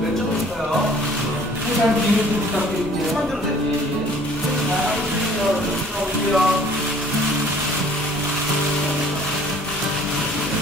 여쭤볼까요? 항상 뒤로 좀 부탁드릴게요. 조금만 들어도 돼요. 예, 예. 자, 앉으세요. 들어오세요.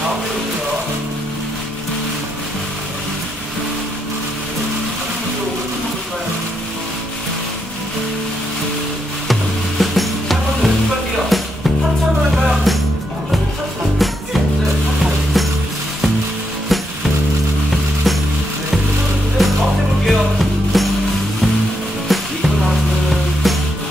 가운데 오세요.